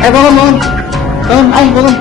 Ayo bangun, bangun. Bangun, ayo bangun.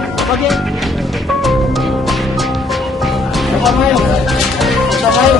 Sama ayo. Ayo.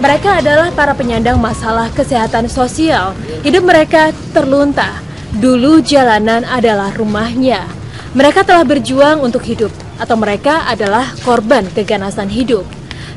Mereka adalah para penyandang masalah kesehatan sosial. Hidup mereka terlunta. Dulu jalanan adalah rumahnya. Mereka telah berjuang untuk hidup, atau mereka adalah korban keganasan hidup.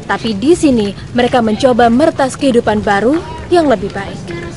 Tapi di sini mereka mencoba mertas kehidupan baru yang lebih baik.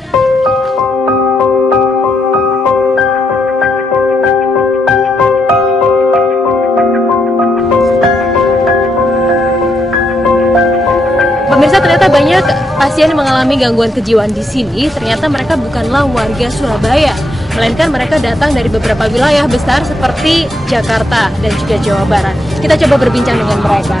Ternyata banyak pasien yang mengalami gangguan kejiwaan di sini. Ternyata mereka bukanlah warga Surabaya, melainkan mereka datang dari beberapa wilayah besar seperti Jakarta dan juga Jawa Barat. Kita coba berbincang dengan mereka.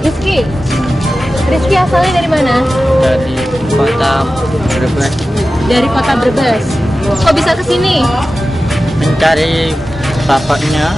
Rizky, Rizky asalnya dari mana? dari kota Brebes Dari kota Brebes. Kok bisa ke sini? mencari bapaknya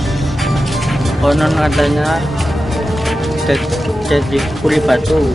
konon katanya de- jadi kuli batu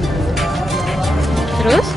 Terus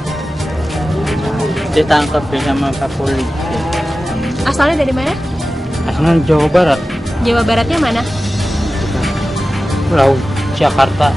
ditangkap sama Pak polisi asalnya dari mana? asalnya Jawa Barat Jawa Baratnya mana? Laut Jakarta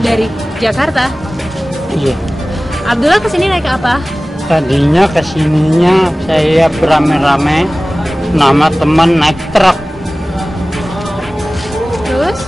Dari Jakarta. iya Abdullah ke sini naik apa? tadinya ke sininya saya berame-rame nama teman naik truk Terus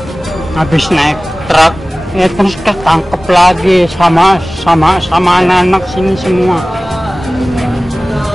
habis naik truk terus ketangkep lagi sama sama sama anak-anak sini semua.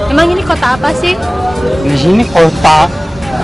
Emang ini kota apa sih? di sini kota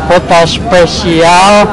kota spesial.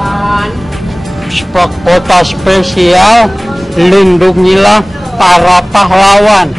Spe- kota spesial lindungilah para pahlawan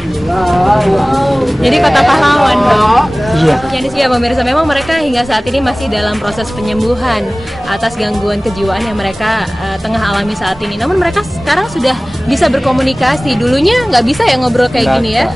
Jadi kota pahlawan dong. iya Ya ya pemirsa memang mereka hingga saat ini masih dalam proses penyembuhan atas gangguan kejiwaan yang mereka eh, tengah alami saat ini. Namun mereka sekarang sudah bisa berkomunikasi. Dulunya nggak bisa ya ngobrol kayak Nggak gini ya?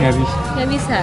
nggak bisa Nggak bisa.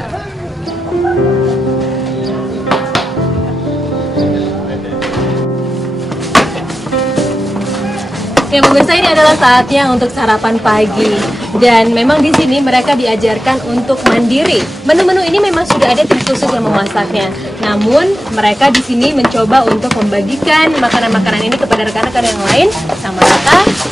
Ya pemirsa ini adalah saatnya untuk sarapan pagi dan memang di sini mereka diajarkan untuk mandiri. Menu-menu ini memang sudah ada tim khusus yang memasaknya. Namun mereka di sini mencoba untuk membagikan makanan-makanan ini kepada rekan-rekan yang lain sama rata.